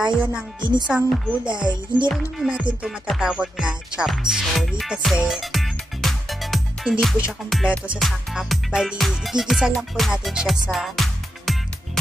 tayo ng ginisang gulay. Hindi rin naman natin ito matatawag na chop suey kasi hindi po siya kompleto sa sangkap. Bali, igigisa lang po natin siya sa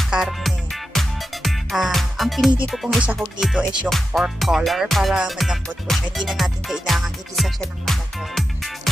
karne. Uh, ang pinili ko pong isahog dito is yung pork collar para malambot po siya. Hindi na natin kailangan igisa siya ng matagal.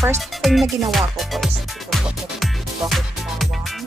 First thing na ginawa ko po is ito po, ito po ako ng bawang,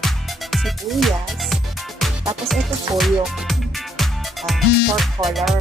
sibuyas, tapos ito po yung uh, pork collar.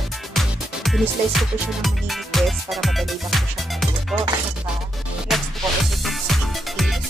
Pinislice ko po siya ng maninipis para madali lang po siya maluto. At saka, next po is itong sweet peas.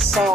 So,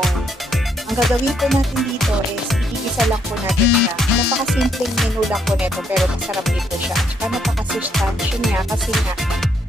ang gagawin po natin dito is igigisa lang po natin siya. Napakasimpleng menu lang po nito pero masarap din po siya. At saka napakasustansya niya kasi nga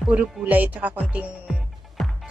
puro gulay at saka konting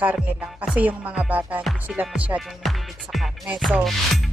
karne lang. Kasi yung mga bata, hindi sila masyadong mahilig sa karne. So,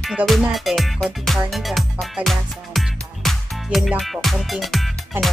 ang gawin natin, konting karne lang, pampalasa, at saka yun lang po, konting ano.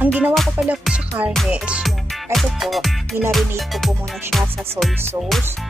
Ang ginawa ko pala po sa karne is yung, eto po, minarinate ko po muna siya sa soy sauce,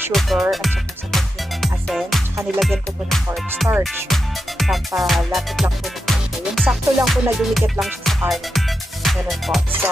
sugar, at saka sa konting asin. Saka nilagyan ko po ng cornstarch. Pampalapit lang po ng konti. Yung sakto lang po na dumikit lang siya sa karne. Ganun po. So,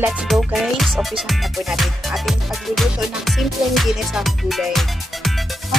let's go guys. Umpisahan na po natin yung ating pagluluto ng simpleng ginisang gulay.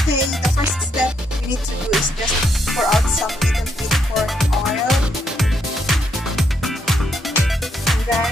Okay, the first step we need to do is just pour out some little bit for oil. And then,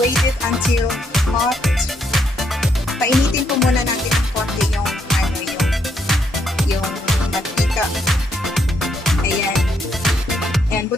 wait it until hot. Painitin po muna natin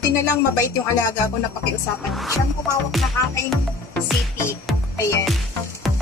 buti na lang mabait yung alaga ko na pakiusapan. Siyang kumawak ng aking CP. Ayan.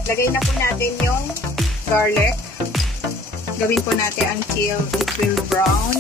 Lagay na po natin yung garlic. Gawin po natin until it will brown.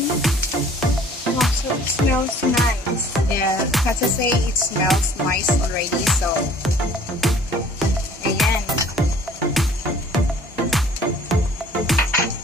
Oh, so it smells nice. Yeah, kasi say it smells nice already. So, ayan.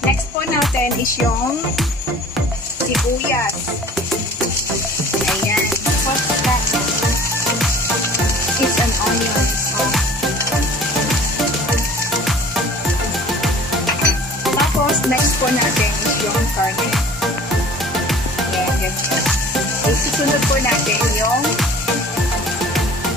Next po natin is yung sibuyas. Next po natin is yung karne. Ayan, ganyan. Isusunod po natin yung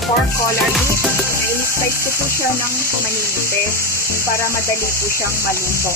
pork collar meat. Na-slice ko po siya ng maninipis para madali po siyang maluto.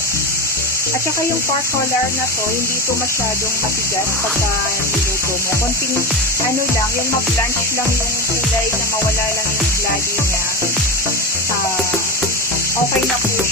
At saka yung pork collar na to, hindi ito masyadong matigas pagka niluto mo. Konting ano lang, yung mag-blanch lang yung kulay na mawala lang yung bloody niya. Uh, okay na po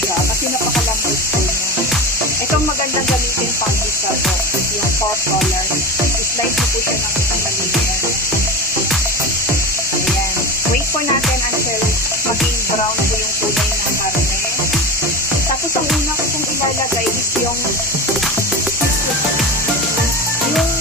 collar. I-slice mo po siya ng maliit. Ayan. Wait po natin until maging brown po yung kulay ng karne. Tapos ang una ko pong ilalagay is yung yung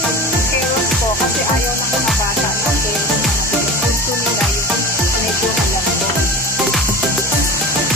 carrots po kasi ayaw ng mga bata ng carrots na matigas. Gusto nila yung.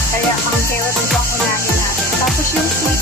Kaya ang carrots po ang natin. Tapos yung sweet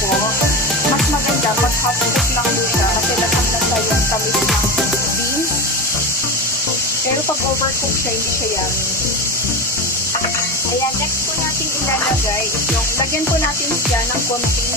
po, mas maganda pag half siya, hindi siya. Ayan, next po natin ilalagay is yung, lagyan po natin siya ng konting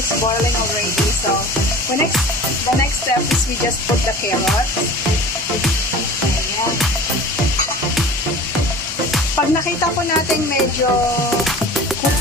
it's boiling already. So, the next, the next step is we just put the carrots. Pag nakita po natin medyo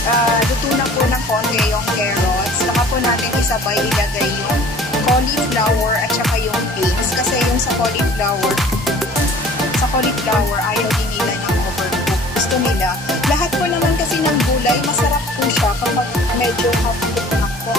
uh, luto na po ng konti yung carrots, saka po natin isabay ilagay yung cauliflower at saka yung beans. Kasi yung sa cauliflower, sa cauliflower, ayaw din nila ng overcook. Gusto nila. Lahat po naman kasi ng gulay, masarap po siya kapag medyo half-cook po.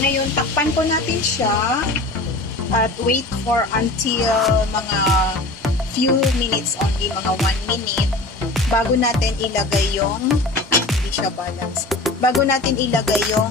Ngayon, takpan po natin siya at wait for until mga few minutes only, mga 1 minute bago natin ilagay yung hindi siya balance. Bago natin ilagay yung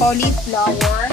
cauliflower.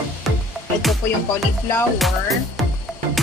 Ito po yung cauliflower.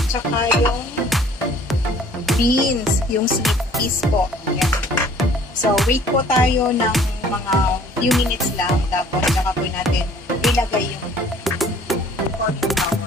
Tsaka yung beans, yung sweet peas po. Yan. So, wait po tayo ng mga few minutes lang. Tapos, saka po natin ilagay yung cauliflower.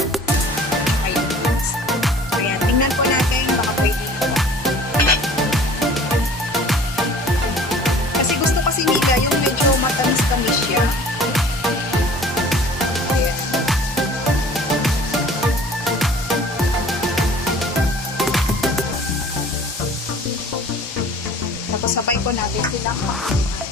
Tapos sabay ko natin silang pakulunan.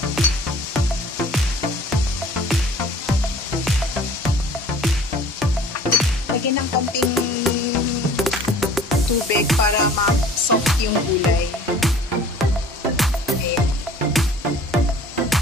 Lagyan ng konting tubig para ma-soft yung gulay.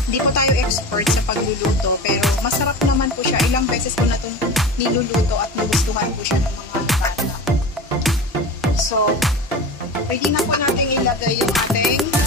Hindi po tayo expert sa pagluluto, pero masarap naman po siya. Ilang beses ko na itong niluluto at nagustuhan po siya ng mga bata. So, pwede na po natin ilagay yung ating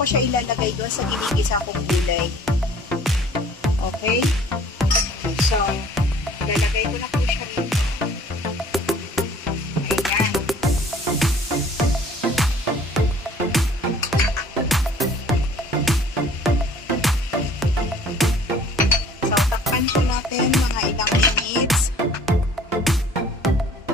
ko siya ilalagay doon sa ginigisa kong gulay. Okay?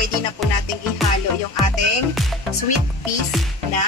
Pwede na po natin ihalo yung ating sweet peas na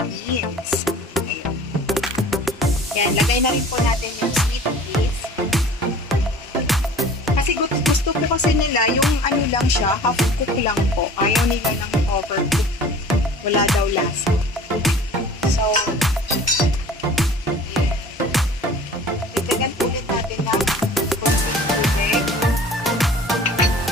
beans. Ayan. Yan, lagay na rin po natin yung sweet peas. Kasi gusto, po kasi nila yung ano lang siya, half cook lang po. Ayaw nila ng overcook. Wala daw lasa.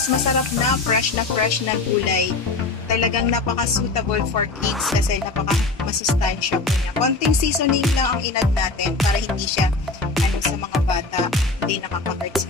Guys, masarap na, fresh na fresh na gulay. Talagang napaka-suitable for kids kasi napaka masustansya po niya. Konting seasoning lang ang inad natin para hindi siya ano sa mga bata, hindi nakaka-hurt sa.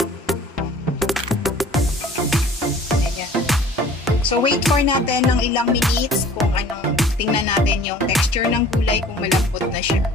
So wait for natin ng ilang minutes kung anong tingnan natin yung texture ng gulay kung malambot na siya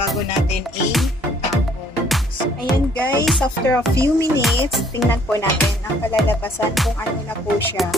bago natin i-tapon. Ayan guys, after a few minutes, tingnan po natin ang kalalabasan kung ano na po siya.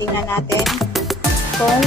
Tingnan natin kung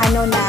ano na,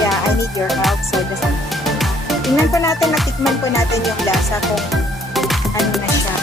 yeah, I need your help. So, uh, tingnan po natin, natikman po natin yung lasa kung ano na siya.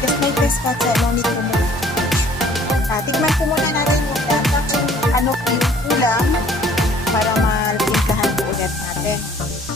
Just my best cut, no need ko muna. Ah, tikman po muna natin yung lasa kung ano po yung kulang para malimplahan po ulit natin.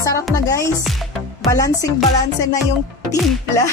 Sarap na guys. Balancing-balance na yung timpla.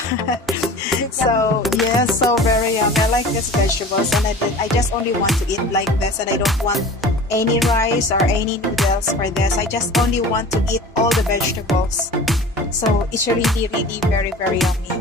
so, yes, so very yummy. I like these vegetables and I, did, I just only want to eat like this and I don't want any rice or any noodles for this. I just only want to eat all the vegetables. So, it's really, really very, very yummy.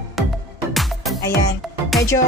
Ayan. Medyo,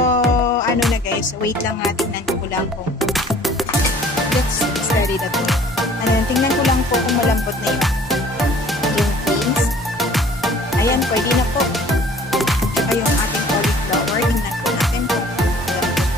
ano na guys, wait lang nga, tingnan ko lang kung let's study that one. Ayan, tingnan ko lang po kung malambot na yung Ayan, pwede na po. Tsaka yung ating cauliflower, tingnan po natin kung malambot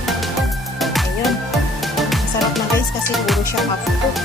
na. Guys kasi puro siya half cook.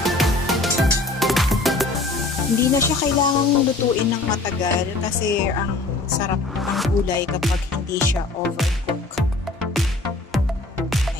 Hindi na siya kailangang lutuin ng matagal kasi ang sarap ng gulay kapag hindi siya overcook.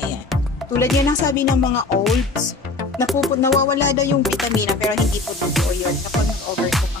Ayan. Tulad yan ang sabi ng mga olds, napuput, nawawala daw yung vitamina pero hindi po totoo yun kapag gulay.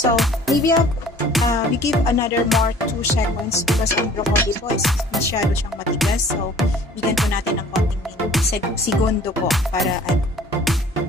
So, maybe uh, we give another more 2 seconds because ang broccoli po is masyado siyang matigas. So, bigyan po natin ng konting segundo po para ano,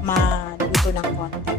maluto ng konti.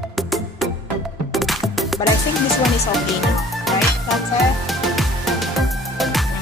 But I think this one is okay now, right? That's it.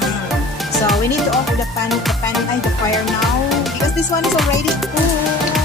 Mm. So we need to off the pan, the pan, ay, the fire now because this one is already cool.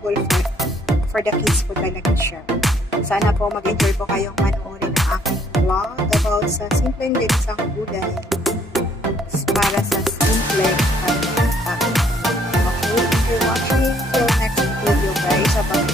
affordable food for the kids po talaga siya. Sana po mag-enjoy po kayong manood ng aking vlog about sa simple ingredients ang gulay para sa simple pagkakita. Okay, if you're watching till next video guys about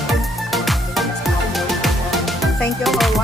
Thank you all